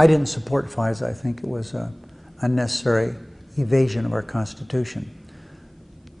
I didn't support FISA. I think it was an unnecessary evasion of our Constitution.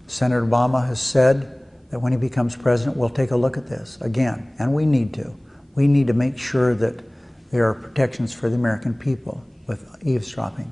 Senator Obama has said that when he becomes president, we'll take a look at this again, and we need to. We need to make sure that there are protections for the American people with eavesdropping.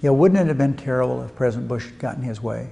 Yeah, wouldn't it have been terrible if President Bush had gotten his way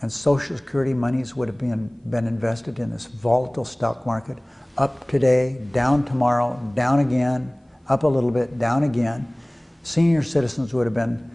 and Social Security monies would have been, been invested in this volatile stock market, up today, down tomorrow, down again, up a little bit, down again. Senior citizens would have been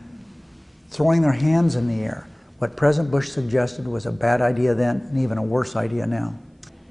throwing their hands in the air. What President Bush suggested was a bad idea then and even a worse idea now.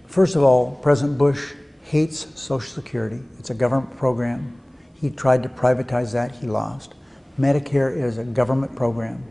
First of all, President Bush hates Social Security. It's a government program. He tried to privatize that, he lost. Medicare is a government program.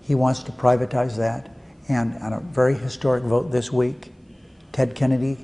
He wants to privatize that. And on a very historic vote this week, Ted Kennedy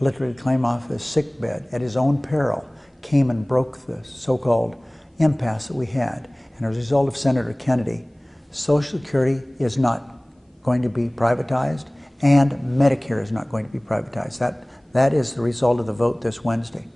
literally came off his sick bed at his own peril, came and broke the so-called impasse that we had. And as a result of Senator Kennedy, Social Security is not going to be privatized and Medicare is not going to be privatized. That, that is the result of the vote this Wednesday.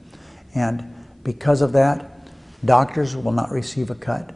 And because of that, doctors will not receive a cut.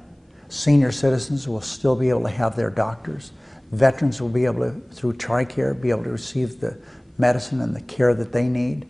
Senior citizens will still be able to have their doctors. Veterans will be able to, through TRICARE, be able to receive the medicine and the care that they need.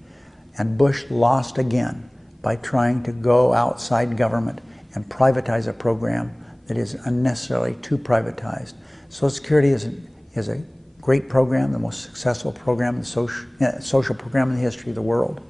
And Bush lost again by trying to go outside government and privatize a program that is unnecessarily too privatized. Social Security is, is a great program, the most successful program, social, uh, social program in the history of the world.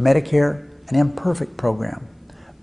Medicare, an imperfect program,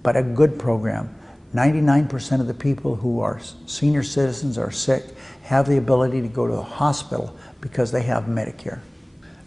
but a good program 99% of the people who are senior citizens are sick have the ability to go to the hospital because they have Medicare.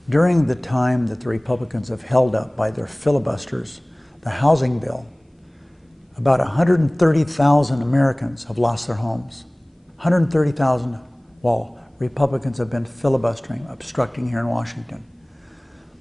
During the time that the Republicans have held up by their filibusters the housing bill, about 130,000 Americans have lost their homes. 130,000 while Republicans have been filibustering, obstructing here in Washington.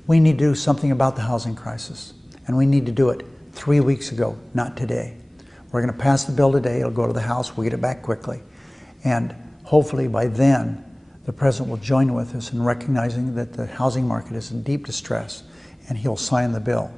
We need to do something about the housing crisis, and we need to do it three weeks ago, not today. We're going to pass the bill today. It'll go to the House. We'll get it back quickly. And hopefully by then, the President will join with us in recognizing that the housing market is in deep distress and he'll sign the bill.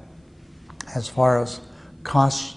As far as costs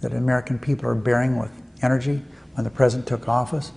that American people are bearing with energy, when the President took office,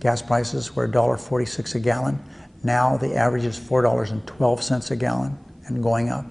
gas prices were $1.46 a gallon. Now the average is $4.12 a gallon and going up.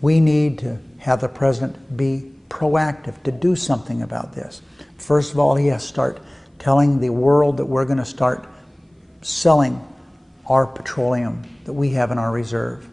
We need to have the President be proactive to do something about this. First of all, he has to start telling the world that we're going to start selling our petroleum that we have in our reserve.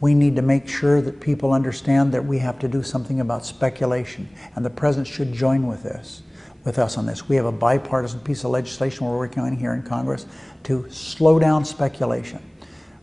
We need to make sure that people understand that we have to do something about speculation, and the president should join with this, with us on this. We have a bipartisan piece of legislation we're working on here in Congress to slow down speculation.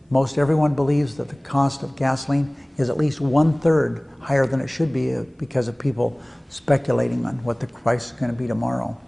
Most everyone believes that the cost of gasoline is at least one third higher than it should be uh, because of people speculating on what the price is going to be tomorrow.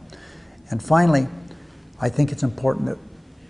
And finally, I think it's important that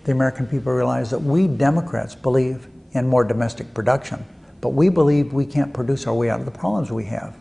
the American people realize that we Democrats believe in more domestic production, but we believe we can't produce our way out of the problems we have.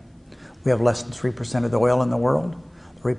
We have less than 3% of the oil in the world. The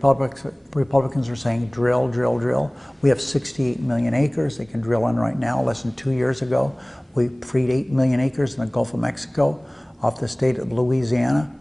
Republicans, are saying drill, drill, drill. We have 68 million acres they can drill on right now. Less than two years ago, we freed 8 million acres in the Gulf of Mexico off the state of Louisiana,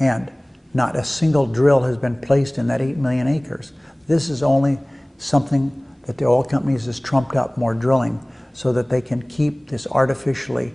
and not a single drill has been placed in that 8 million acres. This is only something that the oil companies has trumped up more drilling so that they can keep this artificially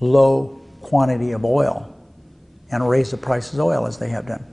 low quantity of oil and raise the prices of oil as they have done.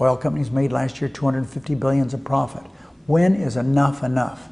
Oil companies made last year 250 billions of profit. When is enough enough?